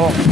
trabajo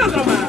Pedro, mano.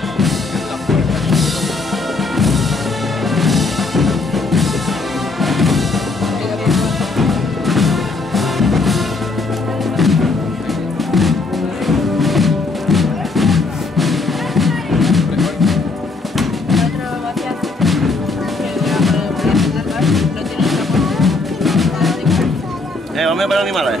Vamos a ver animales.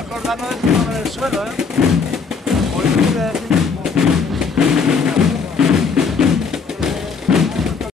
acordarnos de tirarlo en el suelo, ¿eh?